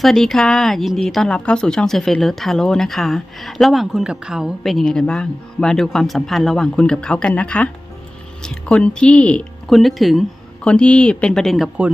สวัสดีค่ะ ยินดีต้อนรับเข้าสู่ช่องเซฟเฟลเลอร์ทาโร่นะคะ ระหว่างคุณกับเขาเป็นยังไงกันบ้าง มาดูความสัมพันธ์ระหว่างคุณกับเขากันนะคะ คนที่คุณนึกถึง คนที่เป็นประเด็นกับคุณ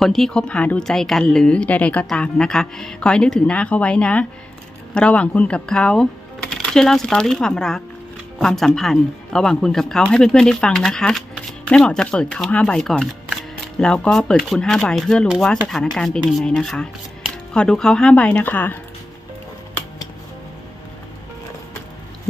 คนที่คบหาดูใจกันหรือใด ๆ ก็ตามนะคะ ขอให้นึกถึงหน้าเขาไว้นะ ระหว่างคุณกับเขาช่วยเล่าสตอรี่ความรัก ความสัมพันธ์ ระหว่างคุณกับเขาให้เพื่อนๆได้ฟังนะคะแม่หมอจะเปิดเขาห้าใบก่อน แล้วก็เปิดคุณห้าใบเพื่อรู้ว่าสถานการณ์เป็นยังไงนะคะ อดูเขาห้าใบนะคะ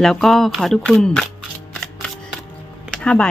แล้วก็ขอดูคุณห้าใบ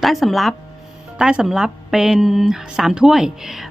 ใต้สำรับใต้สำรับเป็นสามถ้วย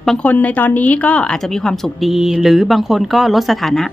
บางคนในตอนนี้ก็อาจจะมีความสุขดี หรือบางคนก็ลดสถานะ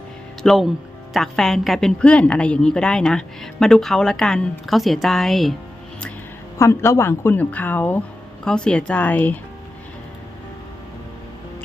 ลงจากแฟนกลายเป็นเพื่อนอะไรอย่างนี้ก็ได้นะ มาดูเขาละกันเขาเสียใจ ความระหว่างคุณกับเขา เขาเสียใจ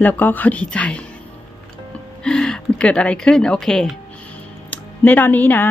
แล้วก็เขาดีใจ มันเกิดอะไรขึ้นโอเค ในตอนนี้นะ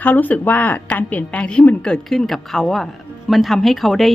เขารู้สึกว่าการเปลี่ยนแปลงที่มันเกิดขึ้นกับเขาอะ่ะ มันทำให้เขาได้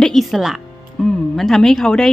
ได้อิสระ อืม มันทำให้เขาได้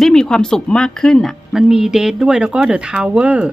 ได้มีความสุขมากขึ้นอะ่ะ มันมีเดทด้วยแล้วก็เดอะทาวเวอร์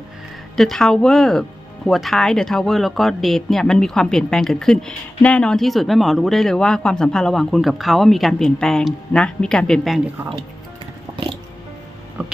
เดอะทาวเวอร์หัวท้ายเดอะทาวเวอร์แล้วก็เดทเนี่ยมันมีความเปลี่ยนแปลงเกิดขึ้น แน่นอนที่สุดแม่หมอรู้ได้เลยว่าความสัมพันธ์ระหว่างคุณกับเขาว่ามีการเปลี่ยนแปลงนะ มีการเปลี่ยนแปลงเดี๋ยวเขา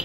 เค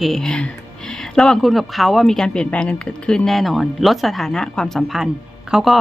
ระหว่างคุณกับเขาว่ามีการเปลี่ยนแปลงกันเกิดขึ้นแน่นอน ลดสถานะความสัมพันธ์ เขาก็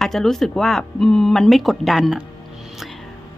อาจจะรู้สึกว่ามันไม่กดดันอะ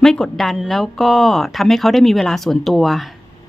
ไม่กดดันแล้วก็ทำให้เขาได้มีเวลาส่วนตัว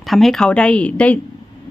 ทำให้เขาได้ได้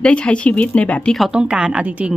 ได้ใช้ชีวิตในแบบที่เขาต้องการเอาจริง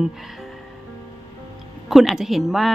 ๆ คุณอาจจะเห็นว่า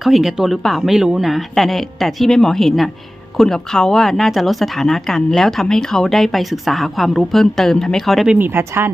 เขาเห็นแก่ตัวหรือเปล่าไม่รู้นะ แต่ในแต่ที่แม่หมอเห็นน่ะ คุณกับเขาอะน่าจะลดสถานะกัน แล้วทำให้เขาได้ไปศึกษาหาความรู้เพิ่มเติมทำให้เขาได้ไปมีแพชชั่น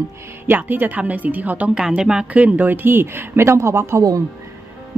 อยากที่จะทำในสิ่งที่เขาต้องการได้มากขึ้น โดยที่ไม่ต้องพะวักพะวง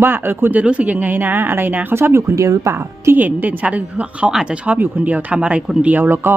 ว่าเออคุณจะรู้สึกยังไงนะ อะไรนะ เขาชอบอยู่คนเดียวหรือเปล่า ที่เห็นเด่นชัดคือเขาอาจจะชอบอยู่คนเดียวทำอะไรคนเดียวแล้วก็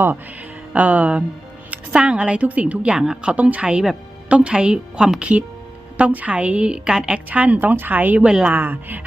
เออสร้างอะไรทุกสิ่งทุกอย่างอะเขาต้องใช้แบบต้องใช้ความคิด ต้องใช้การแอคชั่นต้องใช้เวลา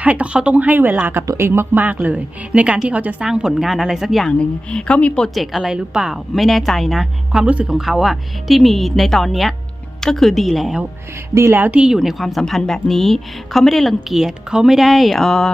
ให้เขาต้องให้เวลากับตัวเองมาก ๆ เลย ในการที่เขาจะสร้างผลงานอะไรสักอย่างหนึ่งเขามีโปรเจกต์อะไรหรือเปล่า ไม่แน่ใจนะ ความรู้สึกของเขาอะที่มีในตอนเนี้ยก็คือดีแล้ว ดีแล้วที่อยู่ในความสัมพันธ์แบบนี้ เขาไม่ได้รังเกียจเขาไม่ได้เออ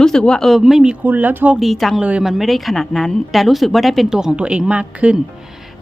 รู้สึกว่าเออไม่มีคุณแล้วโชคดีจังเลย มันไม่ได้ขนาดนั้น แต่รู้สึกว่าได้เป็นตัวของตัวเองมากขึ้น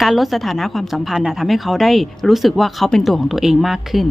การลดสถานะความสัมพันธ์นะทำให้เขาได้รู้สึกว่าเขาเป็นตัวของตัวเองมากขึ้น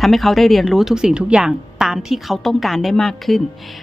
ทำให้เขาได้เรียนรู้ทุกสิ่งทุกอย่างตามที่เขาต้องการได้มากขึ้น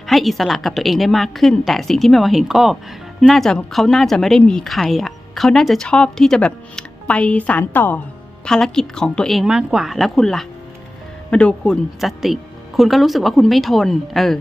ให้อิสระกับตัวเองได้มากขึ้น แต่สิ่งที่แม่มาเห็นก็น่าจะเขาน่าจะไม่ได้มีใครอะเขาน่าจะชอบที่จะแบบไปสารต่อภารกิจของตัวเองมากกว่าแล้วคุณล่ะ มาดูคุณจติกคุณก็รู้สึกว่าคุณไม่ทน เออ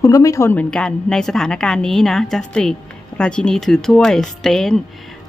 คุณก็ไม่ทนเหมือนกันในสถานการณ์นี้นะจัสติกราชินีถือถ้วยสเตน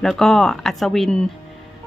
แล้วก็อัศวิน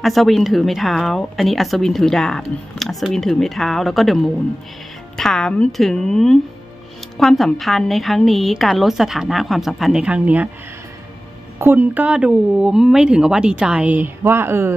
อัศวินถือไม้เท้า อันนี้อัศวินถือดาบ อัศวินถือไม้เท้า แล้วก็เดอะมูน ถามถึงความสัมพันธ์ในครั้งนี้ การลดสถานะความสัมพันธ์ในครั้งเนี้ย คุณก็ดูไม่ถึงกับว่าดีใจ ว่า เออ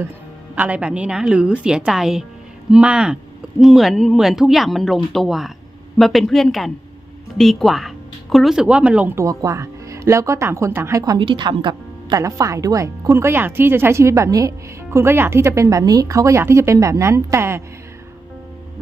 อะไรแบบนี้นะ หรือเสียใจมาก เหมือนเหมือนทุกอย่างมันลงตัวมาเป็นเพื่อนกัน ดีกว่า คุณรู้สึกว่ามันลงตัวกว่า แล้วก็ต่างคนต่างให้ความยุติธรรมกับ แต่ละฝ่ายด้วย คุณก็อยากที่จะใช้ชีวิตแบบนี้ คุณก็อยากที่จะเป็นแบบนี้ เขาก็อยากที่จะเป็นแบบนั้น แต่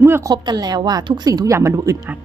เมื่อคบกันแล้วว่าทุกสิ่งทุกอย่างมันดูอึดอัด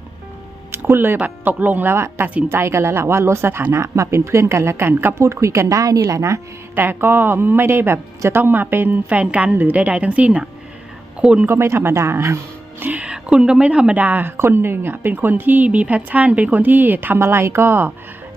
คุณเลยแบบตกลงแล้วอะตัดสินใจกันแล้วแหละว่าลดสถานะมาเป็นเพื่อนกันแล้วกัน ก็พูดคุยกันได้นี่แหละนะ แต่ก็ไม่ได้แบบจะต้องมาเป็นแฟนกันหรือใด ๆ ทั้งสิ้นอะคุณก็ไม่ธรรมดา คุณก็ไม่ธรรมดาคนหนึ่งอะเป็นคนที่มีแพชชั่น เป็นคนที่ทำอะไรก็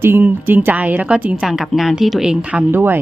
จริงจริงใจแล้วก็จริงจังกับงานที่ตัวเองทำด้วย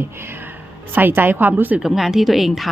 ใส่ใจความรู้สึกกับงานที่ตัวเองท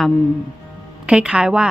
ำคล้าย ๆว่า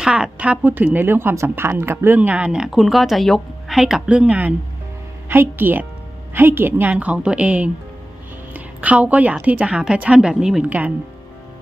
ถ้าถ้าพูดถึงในเรื่องความสัมพันธ์กับเรื่องงานเนี่ย คุณก็จะยกให้กับเรื่องงาน ให้เกียรติให้เกียรติงานของตัวเองเขาก็อยากที่จะหาแพชชั่นแบบนี้เหมือนกัน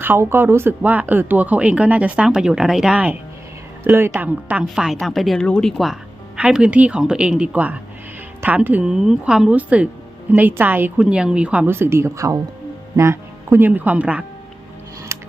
เขาก็รู้สึกว่าเออตัวเขาเองก็น่าจะสร้างประโยชน์อะไรได้ เลยต่างต่างฝ่ายต่างไปเรียนรู้ดีกว่า ให้พื้นที่ของตัวเองดีกว่า ถามถึงความรู้สึก ในใจคุณยังมีความรู้สึกดีกับเขานะ คุณยังมีความรัก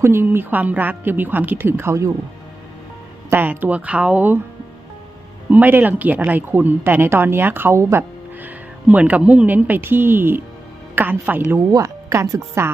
คุณยังมีความรักยังมีความคิดถึงเขาอยู่ แต่ตัวเขาไม่ได้รังเกียจอะไรคุณ แต่ในตอนนี้เขาแบบเหมือนกับมุ่งเน้นไปที่การใฝ่รู้อะ การศึกษา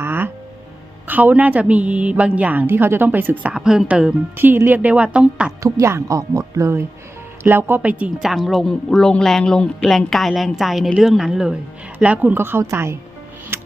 เขาน่าจะมีบางอย่างที่เขาจะต้องไปศึกษาเพิ่มเติม ที่เรียกได้ว่าต้องตัดทุกอย่างออกหมดเลย แล้วก็ไปจริงจังลงลงแรงลงแรงกายแรงใจในเรื่องนั้นเลย แล้วคุณก็เข้าใจ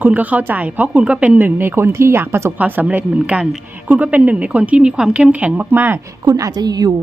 คุณก็เข้าใจ เพราะคุณก็เป็นหนึ่งในคนที่อยากประสบความสำเร็จเหมือนกัน คุณก็เป็นหนึ่งในคนที่มีความเข้มแข็งมาก ๆ คุณอาจจะอยู่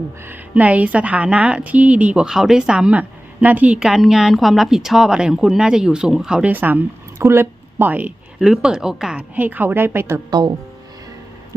ในสถานะที่ดีกว่าเขาด้วยซ้ำอะหน้าที่การงานความรับผิดชอบอะไรของคุณน่าจะอยู่สูงกว่าเขาด้วยซ้ำคุณเลยปล่อยหรือเปิดโอกาสให้เขาได้ไปเติบโต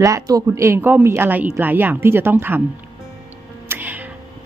และตัวคุณเองก็มีอะไรอีกหลายอย่างที่จะต้องทำ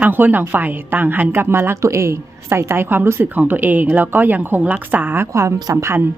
ต่างคนต่างฝ่ายต่างหันกลับมารักตัวเอง ใส่ใจความรู้สึกของตัวเอง แล้วก็ยังคงรักษาความสัมพันธ์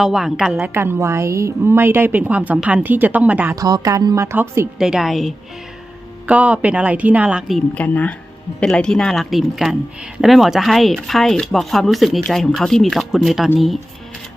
ระหว่างกันและกันไว้ ไม่ได้เป็นความสัมพันธ์ที่จะต้องมาด่าทอกันมาท็อกซิกใด ๆ ก็เป็นอะไรที่น่ารักดีเหมือนกันนะ เป็นอะไรที่น่ารักดีเหมือนกัน และแม่หมอจะให้ไพ่บอกความรู้สึกในใจของเขาที่มีต่อคุณในตอนนี้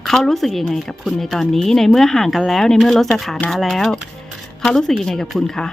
เขารู้สึกยังไงกับคุณในตอนนี้ ในเมื่อห่างกันแล้ว ในเมื่อลดสถานะแล้ว เขารู้สึกยังไงกับคุณคะ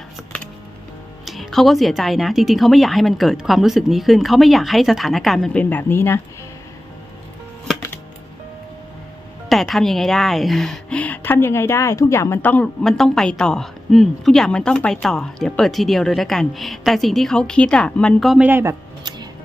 เขาก็เสียใจนะ จริง ๆเขาไม่อยากให้มันเกิดความรู้สึกนี้ขึ้น เขาไม่อยากให้สถานการณ์มันเป็นแบบนี้นะ แต่ทำยังไงได้ทำยังไงได้ ทุกอย่างมันต้องมันต้องไปต่อ อืม ทุกอย่างมันต้องไปต่อ เดี๋ยวเปิดทีเดียวเลยแล้วกัน แต่สิ่งที่เขาคิดอะ มันก็ไม่ได้แบบ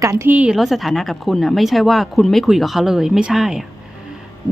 การที่ลดสถานะกับคุณอะ ไม่ใช่ว่าคุณไม่คุยกับเขาเลย ไม่ใช่อะ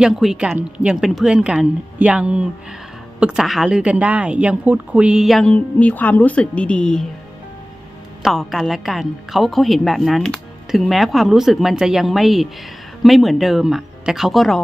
ยังคุยกันยังเป็นเพื่อนกัน ยังปรึกษาหารือกันได้ ยังพูดคุยยังมีความรู้สึกดี ๆ ต่อกันและกันเขาเขาเห็นแบบนั้น ถึงแม้ความรู้สึกมันจะยังไม่ไม่เหมือนเดิมอะ แต่เขาก็รอ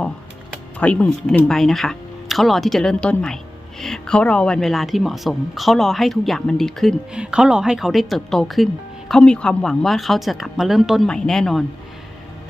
ขออีกหนึ่งหนึ่งใบนะคะเขารอที่จะเริ่มต้นใหม่เขารอวันเวลาที่เหมาะสม เขารอให้ทุกอย่างมันดีขึ้น เขารอให้เขาได้เติบโตขึ้น เขามีความหวังว่าเขาจะกลับมาเริ่มต้นใหม่แน่นอน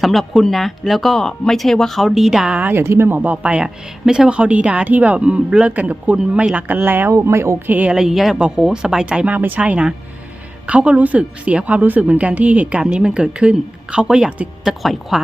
สำหรับคุณนะ แล้วก็ไม่ใช่ว่าเขาดีดาอย่างที่แม่หมอบอกไปอะ ไม่ใช่ว่าเขาดีดาที่แบบเลิกกันกับคุณไม่รักกันแล้ว ไม่โอเค อะไรอย่างเงี้ยบอกโหสบายใจมากไม่ใช่นะ เขาก็รู้สึกเสียความรู้สึกเหมือนกันที่เหตุการณ์นี้มันเกิดขึ้น เขาก็อยากจะจะไขว่คว้า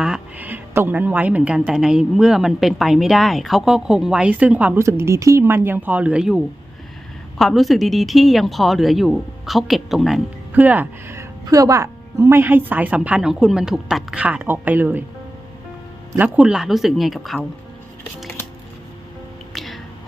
ตรงนั้นไว้เหมือนกันแต่ในเมื่อมันเป็นไปไม่ได้ เขาก็คงไว้ซึ่งความรู้สึกดีๆ ที่มันยังพอเหลืออยู่ ความรู้สึกดีๆ ที่ยังพอเหลืออยู่ เขาเก็บตรงนั้น เพื่อเพื่อว่าไม่ให้สายสัมพันธ์ของคุณมันถูกตัดขาดออกไปเลย แล้วคุณล่ะรู้สึกไงกับเขา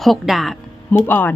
หกดาบ มุฟออน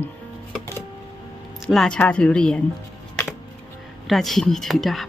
ราชาถือเหรียญ ราชินีถือดาบ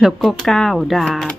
แล้วก็เก้าดาบ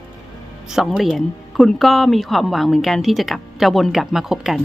สองเหรียญ คุณก็มีความหวังเหมือนกันที่จะกลับจะวนกลับมาคบกัน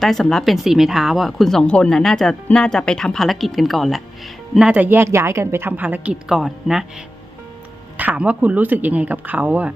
ใต้สำรับเป็นสี่ไม้เท้าอะคุณสองคนนะน่าจะน่าจะไปทำภารกิจกันก่อนแหละ น่าจะแยกย้ายกันไปทำภารกิจก่อนนะ ถามว่าคุณรู้สึกยังไงกับเขาอะ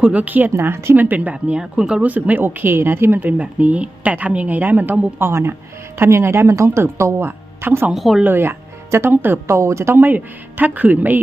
คุณก็เครียดนะ ที่มันเป็นแบบนี้คุณก็รู้สึกไม่โอเคนะที่มันเป็นแบบนี้ แต่ทำยังไงได้มันต้องมุฟออนอะทำยังไงได้มันต้องเติบโตอะทั้งสองคนเลยอะ จะต้องเติบโตจะต้องไม่ถ้าขืนไม่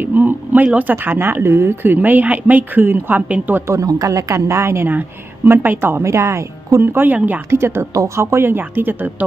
ไม่ลดสถานะ หรือขืนไม่ให้ไม่คืนความเป็นตัวตนของกันและกันได้เนี่ยนะ มันไปต่อไม่ได้ คุณก็ยังอยากที่จะเติบโตเขาก็ยังอยากที่จะเติบโต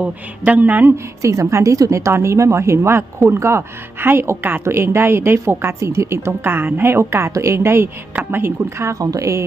ดังนั้นสิ่งสำคัญที่สุดในตอนนี้แม่หมอเห็นว่าคุณก็ให้โอกาสตัวเองได้ได้โฟกัสสิ่งที่ตัวเองต้องการ ให้โอกาสตัวเองได้กลับมาเห็นคุณค่าของตัวเอง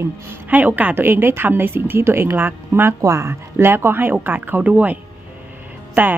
ให้โอกาสตัวเองได้ทำในสิ่งที่ตัวเองรักมากกว่า แล้วก็ให้โอกาสเขาด้วย แต่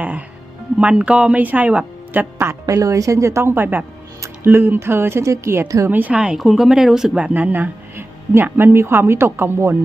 มันก็ไม่ใช่แบบ จะตัดไปเลย ฉันจะต้องไปแบบลืมเธอ ฉันจะเกลียดเธอไม่ใช่ คุณก็ไม่ได้รู้สึกแบบนั้นนะเนี่ยมันมีความวิตกกังวล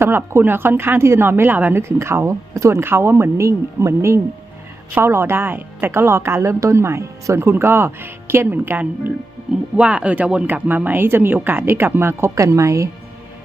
สำหรับคุณอะค่อนข้างที่จะนอนไม่หลับแบบนึกถึงเขา ส่วนเขาว่าเหมือนนิ่ง เหมือนนิ่ง เฝ้ารอได้ แต่ก็รอการเริ่มต้นใหม่ ส่วนคุณก็เครียดเหมือนกัน ว่าเออจะวนกลับมาไหม จะมีโอกาสได้กลับมาคบกันไหม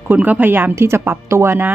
คุณก็พยายามที่จะปรับตัวนะ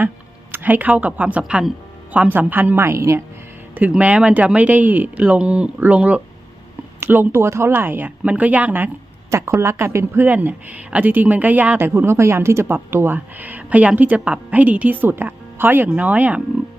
ให้เข้ากับความสัมพันธ์ ความสัมพันธ์ใหม่เนี่ย ถึงแม้มันจะไม่ได้ลงลงลงตัวเท่าไหร่อะ มันก็ยากนะจากคนรักกันเป็นเพื่อนเนี่ยเอาจริงๆมันก็ยากแต่คุณก็พยายามที่จะปรับตัว พยายามที่จะปรับให้ดีที่สุดอะ เพราะอย่างน้อยอะ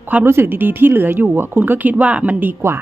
ความรู้สึกดีๆ ที่เหลืออยู่อะคุณก็คิดว่ามันดีกว่า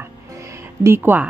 ดีกว่า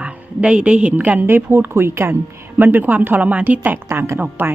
ได้ได้เห็นกันได้พูดคุยกัน มันเป็นความทรมานที่แตกต่างกันออกไป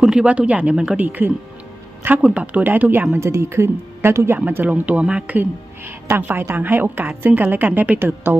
คุณคิดว่าทุกอย่างเนี่ยมันก็ดีขึ้น ถ้าคุณปรับตัวได้ทุกอย่างมันจะดีขึ้น แล้วทุกอย่างมันจะลงตัวมากขึ้น ต่างฝ่ายต่างให้โอกาสซึ่งกันและกันได้ไปเติบโต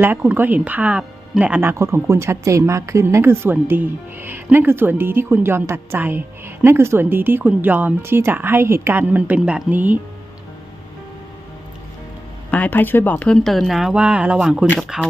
และคุณก็เห็นภาพในอนาคตของคุณชัดเจนมากขึ้น นั่นคือส่วนดี นั่นคือส่วนดีที่คุณยอมตัดใจ นั่นคือส่วนดีที่คุณยอมที่จะให้เหตุการณ์มันเป็นแบบนี้ไม้ไพ่ช่วยบอกเพิ่มเติมนะว่าระหว่างคุณกับเขา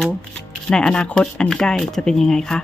ในอนาคตอันใกล้จะเป็นยังไงคะ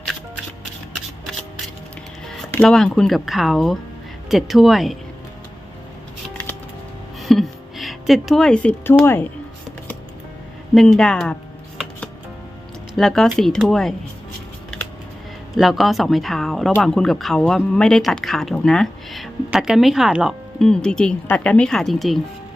ระหว่างคุณกับเขาเจ็ดถ้วย เจ็ดถ้วยสิบถ้วยหนึ่งดาบ แล้วก็สี่ถ้วย แล้วก็สองไม้เท้า ระหว่างคุณกับเขาว่าไม่ได้ตัดขาดหรอกนะ ตัดกันไม่ขาดหรอก อืม จริง ๆ ตัดกันไม่ขาดจริง ๆ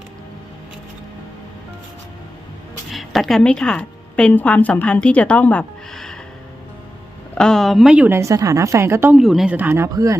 ตัดกันไม่ขาดเป็นความสัมพันธ์ที่จะต้องแบบ เอ่อ ไม่อยู่ในสถานะแฟนก็ต้องอยู่ในสถานะเพื่อน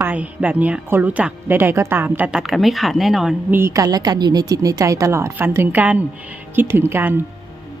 ไปแบบนี้คนรู้จักใด ๆ ก็ตาม แต่ตัดกันไม่ขาดแน่นอน มีกันและกันอยู่ในจิตในใจตลอดฝันถึงกัน คิดถึงกัน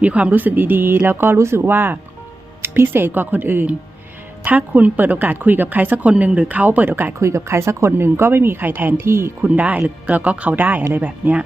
มีความรู้สึกดีๆ แล้วก็รู้สึกว่าพิเศษกว่าคนอื่น ถ้าคุณเปิดโอกาสคุยกับใครสักคนหนึ่งหรือเขาเปิดโอกาสคุยกับใครสักคนหนึ่งก็ไม่มีใครแทนที่คุณได้หรือแล้วก็เขาได้อะไรแบบเนี้ย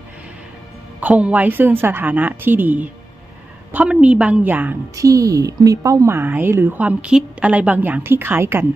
คงไว้ซึ่งสถานะที่ดี เพราะมันมีบางอย่างที่มีเป้าหมายหรือความคิดอะไรบางอย่างที่คล้ายกัน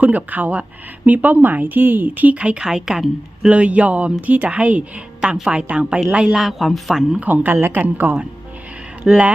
คุณกับเขาอะมีเป้าหมายที่ที่คล้ายๆกัน เลยยอมที่จะให้ต่างฝ่ายต่างไปไล่ล่าความฝันของกันและกันก่อน และ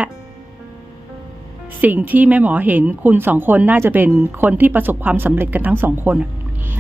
สิ่งที่แม่หมอเห็นคุณสองคนน่าจะเป็นคนที่ประสบความสำเร็จกันทั้งสองคน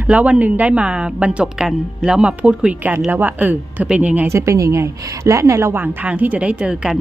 แล้ววันหนึ่งได้มาบรรจบกัน แล้วมาพูดคุยกันแล้วว่า เออ เธอเป็นยังไงฉันเป็นยังไง และในระหว่างทางที่จะได้เจอกัน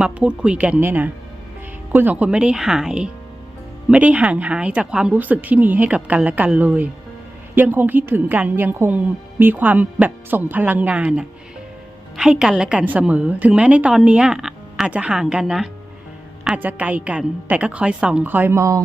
มาพูดคุยกันเนี่ยนะ คุณสองคนไม่ได้หาย ไม่ได้ห่างหายจากความรู้สึกที่มีให้กับกันและกันเลย ยังคงคิดถึงกันยังคงมีความแบบส่งพลังงานอะให้กันและกันเสมอ ถึงแม้ในตอนนี้อาจจะห่างกันนะ อาจจะไกลกัน แต่ก็คอยส่องคอยมอง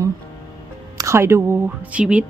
คอยดูชีวิต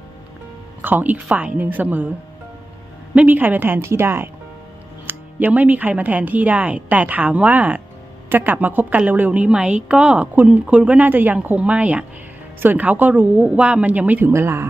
ของอีกฝ่ายหนึ่งเสมอ ไม่มีใครมาแทนที่ได้ ยังไม่มีใครมาแทนที่ได้ แต่ถามว่าจะกลับมาคบกันเร็วๆนี้ไหม ก็คุณคุณก็น่าจะยังคงไม่อะ่ะ ส่วนเขาก็รู้ว่ามันยังไม่ถึงเวลา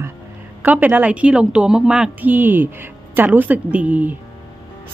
ก็เป็นอะไรที่ลงตัวมากๆที่จะรู้สึกดี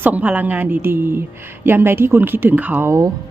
ส่งพลังงานดีๆ ยามใดที่คุณคิดถึงเขา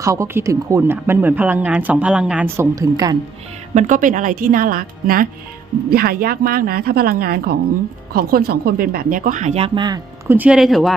เขาก็คิดถึงคุณอะ่ะ มันเหมือนพลังงานสองพลังงานส่งถึงกัน มันก็เป็นอะไรที่น่ารักนะ หายากมากนะ ถ้าพลังงานของของคนสองคนเป็นแบบนี้ก็หายากมาก คุณเชื่อได้เถอะว่า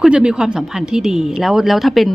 คุณจะมีความสัมพันธ์ที่ดี แล้วแล้วถ้าเป็น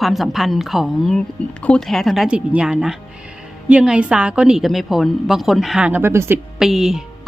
ความสัมพันธ์ของคู่แท้ทางด้านจิตวิญญาณนะ ยังไงซาก็หนีกันไม่พ้น บางคนห่างกันไปเป็นสิบปี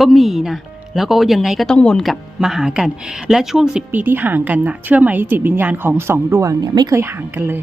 ก็มีนะ แล้วก็ยังไงก็ต้องวนกลับมาหากัน และช่วงสิบปีที่ห่างกันนะเชื่อไหมจิตวิญญาณของสองดวงเนี่ยไม่เคยห่างกันเลย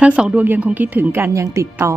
ทั้งสองดวงยังคงคิดถึงกันยังติดต่อ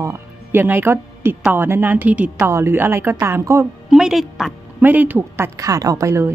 ยังไงก็ติดต่อนานๆทีติดต่อหรืออะไรก็ตามก็ไม่ได้ตัดไม่ได้ถูกตัดขาดออกไปเลย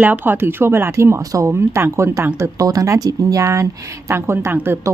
แล้วพอถึงช่วงเวลาที่เหมาะสม ต่างคนต่างเติบโตทางด้านจิตวิญญาณ ต่างคนต่างเติบโต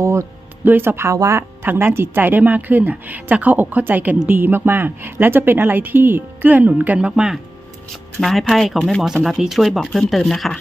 ด้วยสภาวะทางด้านจิตใจได้มากขึ้นอะ จะเข้าอกเข้าใจกันดีมากๆ และจะเป็นอะไรที่เกื้อหนุนกันมากๆ มาให้ไพ่ของแม่หมอสำหรับนี้ช่วยบอกเพิ่มเติมนะคะ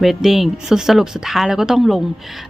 เวดดิ้งสุดสรุปสุดท้ายแล้วก็ต้องลง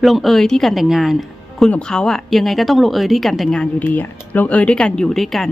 ลงเอยที่การแต่งงาน คุณกับเขาอะยังไงก็ต้องลงเอยที่การแต่งงานอยู่ดีอะลงเอยด้วยกันอยู่ด้วยกัน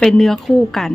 เป็นเนื้อคู่กัน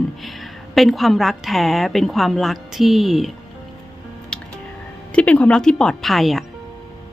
เป็นความรักแท้เป็นความรักที่ ที่เป็นความรักที่ปลอดภัยอะ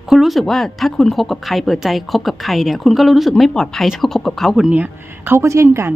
คุณรู้สึกว่าถ้าคุณคบกับใครเปิดใจคบกับใครเนี่ย คุณก็รู้สึกไม่ปลอดภัยเท่าคบกับเขาคนเนี้ยเขาก็เช่นกัน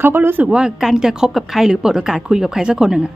เขาก็รู้สึกว่าการจะคบกับใครหรือเปิดโอกาสคุยกับใครสักคนหนึ่งอะ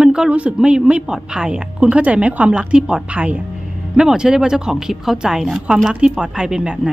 มันก็รู้สึกไม่ไม่ปลอดภัยอะคุณเข้าใจไหมความรักที่ปลอดภัยอะแม่หมอเชื่อได้ว่าเจ้าของคลิปเข้าใจนะความรักที่ปลอดภัยเป็นแบบไหน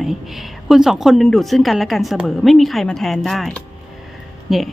คุณสองคนดึงดูดซึ่งกันและกันเสมอ ไม่มีใครมาแทนได้ เนี่ย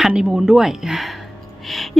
ฮันนีมูนด้วย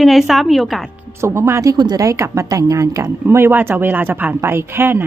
ยังไงซะมีโอกาส สูงมากๆที่คุณจะได้กลับมาแต่งงานกัน ไม่ว่าจะเวลาจะผ่านไปแค่ไหน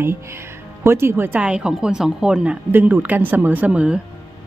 หัวจิตหัวใจของคนสองคนน่ะ ดึงดูดกันเสมอ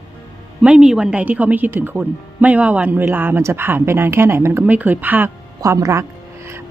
ๆไม่มีวันใดที่เขาไม่คิดถึงคุณ ไม่ว่าวันเวลามันจะผ่านไปนานแค่ไหน มันก็ไม่เคยพากความรัก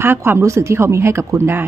ภาคความรู้สึกที่เขามีให้กับคุณได้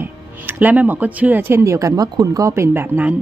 และแม่หมอก็เชื่อเช่นเดียวกันว่าคุณก็เป็นแบบนั้น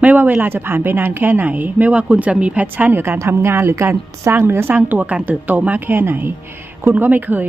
ไม่ว่าเวลาจะผ่านไปนานแค่ไหน ไม่ว่าคุณจะมีแพชชั่นกับการทำงาน หรือการสร้างเนื้อสร้างตัวการเติบโตมากแค่ไหน คุณก็ไม่เคย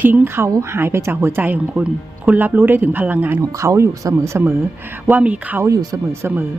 ทิ้งเขาหายไปจากหัวใจของคุณ คุณรับรู้ได้ถึงพลังงานของเขาอยู่เสมอๆ ว่ามีเขาอยู่เสมอ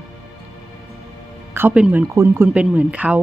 ๆ เขาเป็นเหมือนคุณ คุณเป็นเหมือนเขา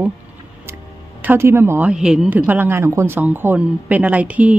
เท่าที่แม่หมอเห็นถึงพลังงานของคนสองคน เป็นอะไรที่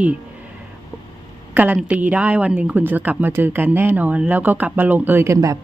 การันตีได้วันหนึ่งคุณจะกลับมาเจอกันแน่นอน แล้วก็กลับมาลงเอยกันแบบ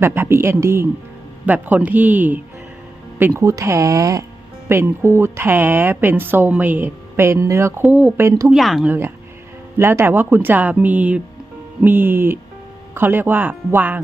แบบแฮปปี้เอนดิ้งแบบคนที่เป็นคู่แท้ เป็นคู่แท้ เป็นโซเมด เป็นเนื้อคู่เป็นทุกอย่างเลยอะแล้วแต่ว่าคุณจะมีมีเขาเรียกว่าวาง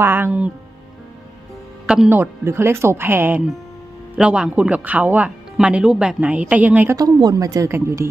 วางกำหนดหรือเขาเรียกโซแพน ระหว่างคุณกับเขาอะมาในรูปแบบไหน แต่ยังไงก็ต้องวนมาเจอกันอยู่ดี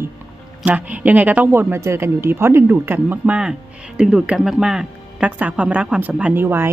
นะยังไงก็ต้องวนมาเจอกันอยู่ดี เพราะดึงดูดกันมาก ๆ ดึงดูดกันมาก ๆ รักษาความรักความสัมพันธ์นี้ไว้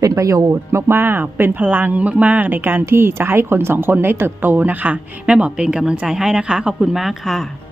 เป็นประโยชน์มากๆ เป็นพลังมากๆ ในการที่จะให้คนสองคนได้เติบโตนะคะ แม่หมอเป็นกำลังใจให้นะคะ ขอบคุณมากค่ะ